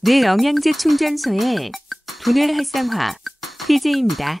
뇌 영양제 충전소의 두뇌 활성화 퀴즈입니다.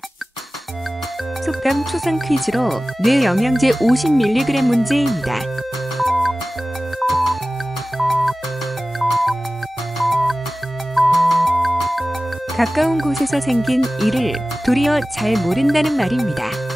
속담 초상 퀴즈로 뇌 영양제 50mg 문제입니다. 가까운 곳에서 생긴 일을 도리어 잘 모른다는 말입니다.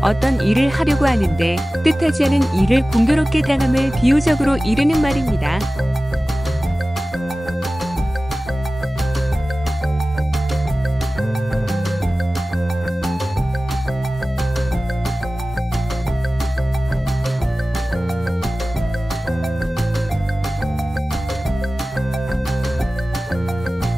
어떤 일을 하려고 하는데 뜻하지 않은 일을 공교롭게 당함을 비유적으로 이르는 말입니다.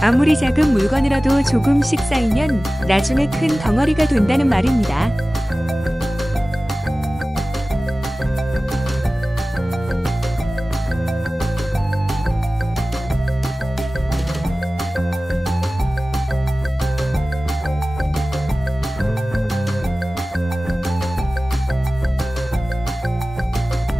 아무리 작은 물건이라도 조금씩 쌓이면 나중에 큰 덩어리가 된다는 말입니다.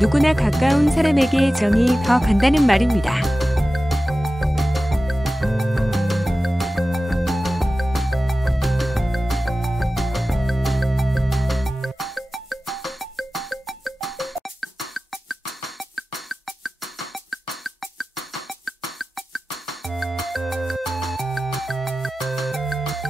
누구나 가까운 사람에게 정이 더 간다는 말입니다.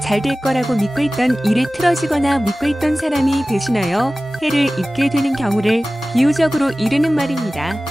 잘 될 거라고 믿고 있던 일에 틀어지거나 믿고 있던 사람이 대신하여 해를 입게 되는 경우를 비유적으로 이르는 말입니다.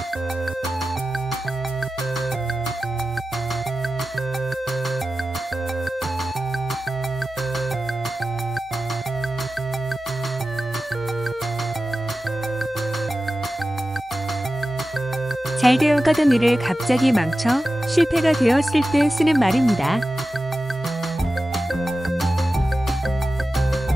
잘 되어 가던 일을 갑자기 망쳐 실패가 되었을 때 쓰는 말입니다.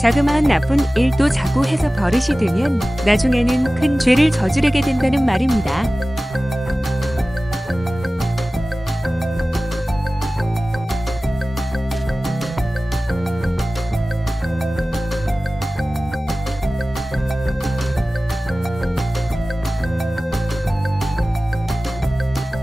자그마한 나쁜 일도 자꾸 해서 버릇이 되면 나중에는 큰 죄를 저지르게 된다는 말입니다.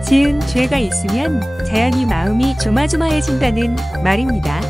지은 죄가 있으면 자연히 마음이 조마조마해진다는 말입니다.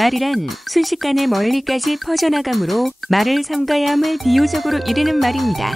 말이란 순식간에 멀리까지 퍼져나가므로 말을 삼가야 함을 비유적으로 이르는 말입니다.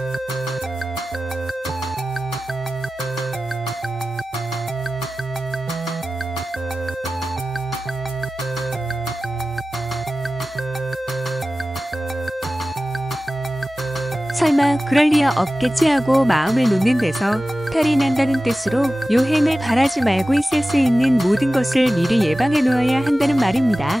설마 그럴 리야 없겠지 하고 마음을 놓는 데서 탈이 난다는 뜻으로 요행을 바라지 말고 있을 수 있는 모든 것을 미리 예방해 놓아야 한다는 말입니다.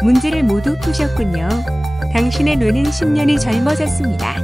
문제를 모두 푸셨군요. 당신의 뇌는 10년이 젊어졌습니다.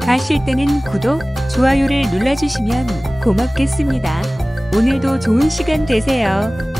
가실 때는 구독, 좋아요를 눌러주시면 고맙겠습니다. 오늘도 좋은 시간 되세요.